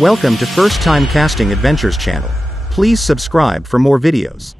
Welcome to First Time Casting Adventures channel. Please subscribe for more videos.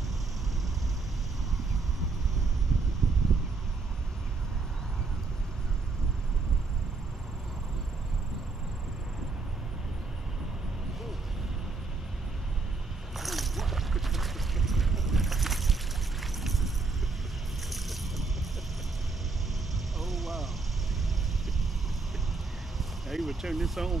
Turn this on.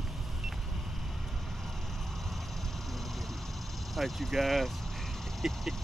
Alright you guys.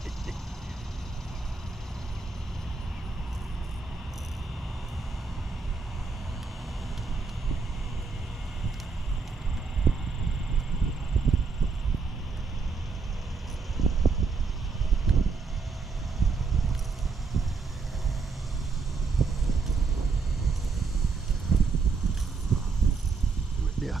Yeah.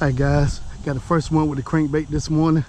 Hi guys, got the first one with the crankbait this morning.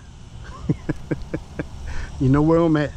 you know where I'm at.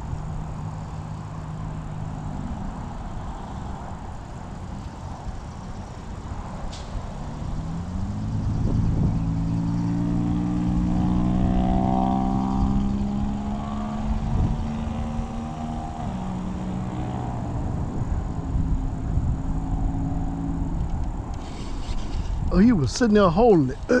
Oh, he was sitting there holding it. Uh,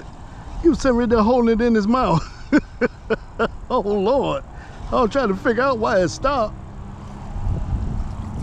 He was sitting right there holding it in his mouth. oh Lord. I was trying to figure out why it stopped.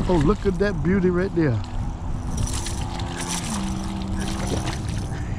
Oh, look at that beauty right there.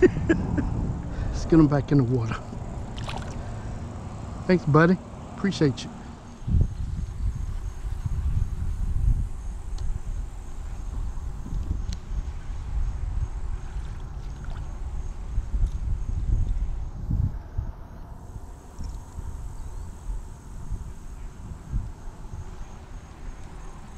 Let's get him back in the water. Thanks, buddy. Appreciate you.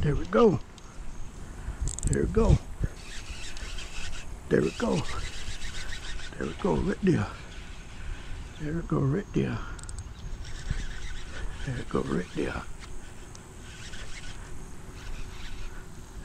There we go. There we go. There we go. There we go, right there. There we go, right there. There we go, right there.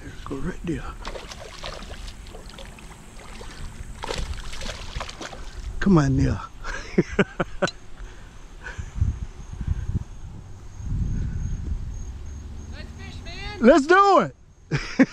There we go, right there. Come on there. Nice fish, man. Let's do it. Like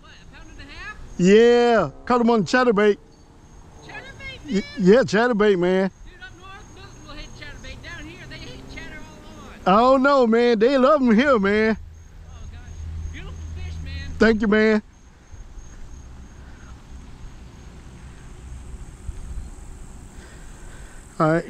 what? A pound and a half? Yeah, caught him on chatterbait. Chatterbait, Y- yeah, chatterbait, man. Dude, up north, will hit chatterbait. Down here, they hate chatter all on. I don't know, man. They love them here, man. Oh gosh, beautiful fish, man. Thank you, man. All right,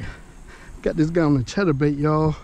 got this guy on the chatterbait, y'all.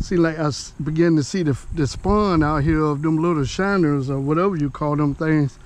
See, like I begin to see the, the spawn out here of them little shiners or whatever you call them things.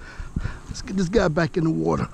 Let's get this guy back in the water.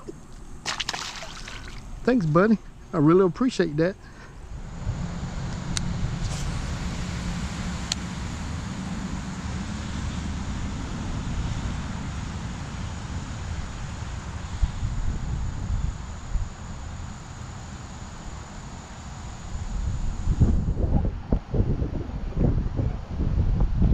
Thanks, buddy. I really appreciate that.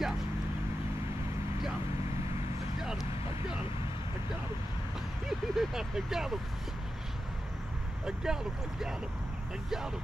Got him. I Got him. I got him. I got him. I got him. I got him. I got him. I got him. I got him.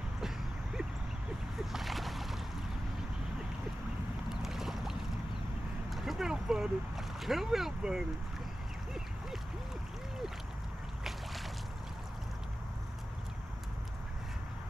Come here, buddy. Come here, buddy.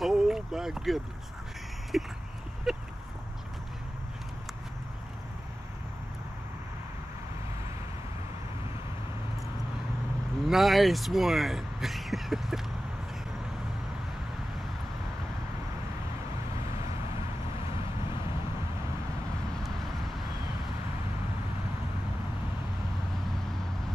oh my goodness. Nice one.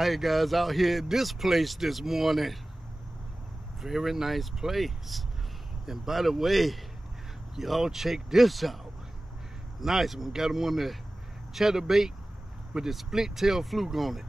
Guys, out here at this place this morning. Very nice place. And by the way, y'all check this out. Nice one. Got them on the chatterbait with the split tail fluke on it.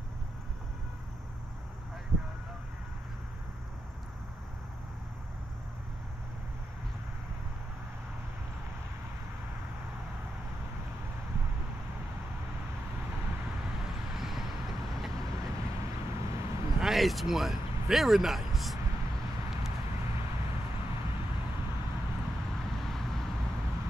Nice one. Very nice.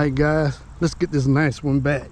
All right, guys, let's get this nice one back.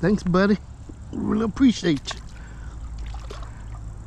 Thanks, buddy. Really appreciate you.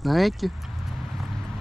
Thank you.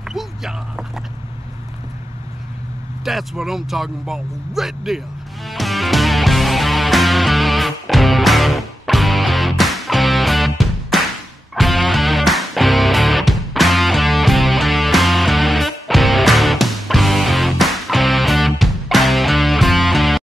Booyah! That's what I'm talking about right there.